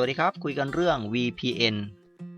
วัสดีครับ คุยกันเรื่อง VPN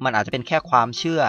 มันอาจจะเป็นแค่ความเชื่อ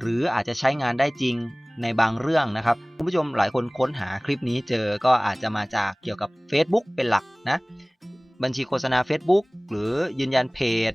หรืออาจจะใช้งานได้จริงในบางเรื่องนะครับคุณผู้ชมหลายคนค้นหาคลิปนี้เจอก็อาจจะมาจากเกี่ยวกับ Facebook เป็นหลักนะ บัญชีโฆษณา Facebook หรือยืนยันเพจ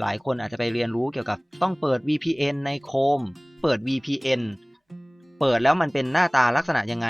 หลายคนอาจจะไปเรียนรู้เกี่ยวกับต้องเปิด VPN ในโคม เปิด VPN เปิดแล้วมันเป็นหน้าตาลักษณะยังไง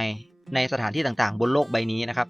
ในสถานที่ต่างๆ บนโลกใบนี้นะครับ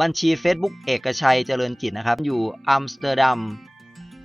บัญชี Facebook เอกชัยเจริญจิตนะครับ อยู่อัมสเตอร์ดัม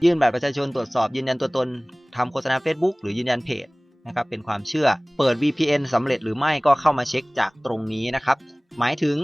ยื่นบัตรประชาชนตรวจสอบยืนยันตัวตนทำโฆษณา Facebook หรือยืนยันเพจนะครับเป็นความเชื่อเปิด VPN สำเร็จหรือไม่ก็เข้ามาเช็คจากตรงนี้นะครับ หมายถึง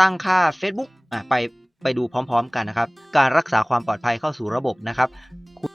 ตั้งค่า Facebook อะไปไปดูพร้อมๆกันนะครับ การรักษาความปลอดภัยเข้าสู่ระบบนะครับคุณ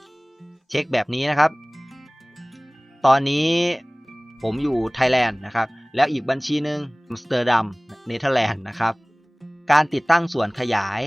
เช็คแบบนี้นะครับ ตอนนี้ผมอยู่ไทยแลนด์นะครับ แล้วอีกบัญชีหนึ่งอัมสเตอร์ดัมเนเธอร์แลนด์นะครับ การติดตั้งส่วนขยาย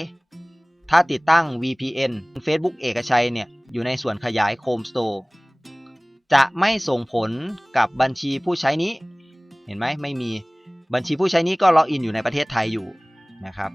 ถ้าติดตั้ง VPN Facebook เอกชัยเนี่ยอยู่ในส่วนขยาย Chrome Store จะไม่ส่งผลกับบัญชีผู้ใช้นี้ เห็นไหมไม่มีบัญชีผู้ใช้นี้ก็ล็อกอินอยู่ในประเทศไทยอยู่นะครับ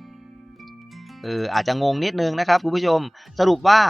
เอออาจจะงงนิดนึงนะครับคุณผู้ชมสรุปว่า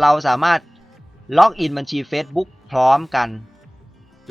เราสามารถล็อกอินบัญชี Facebook พร้อมกัน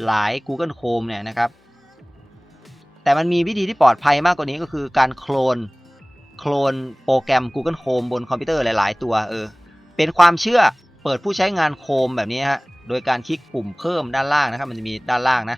หลาย Google Chrome เนี่ยนะครับ แต่มันมีวิธีที่ปลอดภัยมากกว่านี้ก็คือการโคลน โคลนโปรแกรม Google Chrome บนคอมพิวเตอร์หลาย ๆ ตัวเออ เป็นความเชื่อเปิดผู้ใช้งาน Chrome แบบนี้ฮะ โดยการคลิกปุ่มเพิ่มด้านล่างนะครับ มันจะมีด้านล่างนะ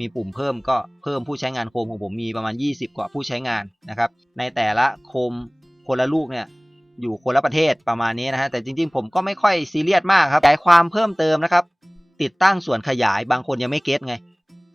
มีปุ่มเพิ่มก็เพิ่มผู้ใช้งาน Chrome ของผมมีประมาณ 20 กว่าผู้ใช้งานนะครับ ในแต่ละ Chrome คนละลูกเนี่ยอยู่คนละประเทศประมาณนี้นะฮะ แต่จริง ๆ ผมก็ไม่ค่อยซีเรียสมากครับขยายความเพิ่มเติมนะครับ ติดตั้งส่วนขยายบางคนยังไม่เก็ตไง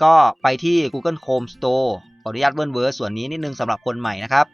ก็ไปที่ Google Chrome Store ขออนุญาตเวิร์นเวิร์ส่วนนี้นิดนึงสำหรับคนใหม่นะครับ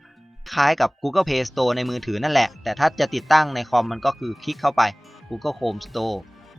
คล้ายกับ Google Play Store ในมือถือนั่นแหละ แต่ถ้าจะติดตั้งในคอมมันก็คือคลิกเข้าไป Google Chrome Store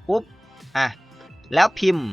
ปุ๊บ อะ แล้วพิมพ์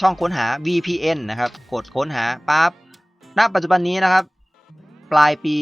ช่องค้นหา VPN นะครับ กดค้นหาปั๊บ ณ ปัจจุบันนี้นะครับ ปลายปี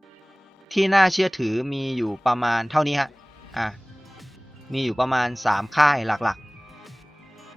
64 ที่น่าเชื่อถือมีอยู่ประมาณเท่านี้ฮะ อะ มีอยู่ประมาณ 3 ค่ายหลัก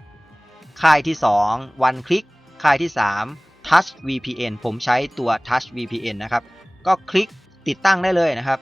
ๆ ค่ายที่2วันคลิกค่ายที่ 3 Touch VPN ผมใช้ตัว Touch VPN นะครับ ก็คลิกติดตั้งได้เลยนะครับ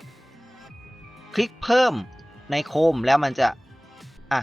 คลิกเพิ่มในโคมแล้วมันจะอะ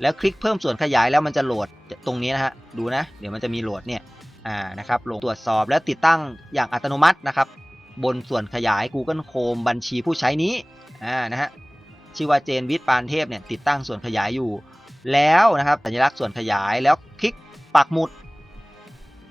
แล้วคลิกเพิ่มส่วนขยายแล้วมันจะโหลดตรงนี้นะฮะดูนะ เดี๋ยวมันจะมีโหลดเนี่ยอ่านะครับลงตรวจสอบแล้วติดตั้งอย่างอัตโนมัตินะครับ บนส่วนขยาย Google Chrome บัญชีผู้ใช้นี้อ่านะฮะชื่อว่าเจนวิทย์ปานเทพเนี่ยติดตั้งส่วนขยายอยู่ แล้วนะครับสัญลักษณ์ส่วนขยายแล้วคลิกปักหมุด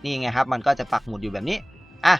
นี่ไงครับมันก็จะปักหมุดอยู่แบบนี้อะ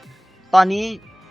ตอนนี้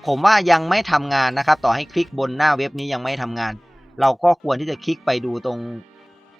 ผมว่ายังไม่ทำงานนะครับ ต่อให้คลิกบนหน้าเว็บนี้ยังไม่ทำงาน เราก็ควรที่จะคลิกไปดูตรง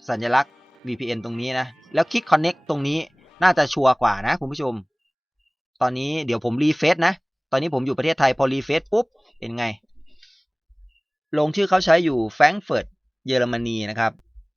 สัญลักษณ์ VPN ตรงนี้นะ แล้วคลิก Connect ตรงนี้น่าจะชัวร์กว่านะคุณผู้ชม ตอนนี้เดี๋ยวผมรีเฟซนะ ตอนนี้ผมอยู่ประเทศไทยพอรีเฟซปุ๊บ เป็นไง ลงชื่อเขาใช้อยู่แฟรงก์เฟิร์ตเยอรมนีนะครับ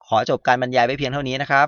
ขอจบการบรรยายไว้เพียงเท่านี้นะครับ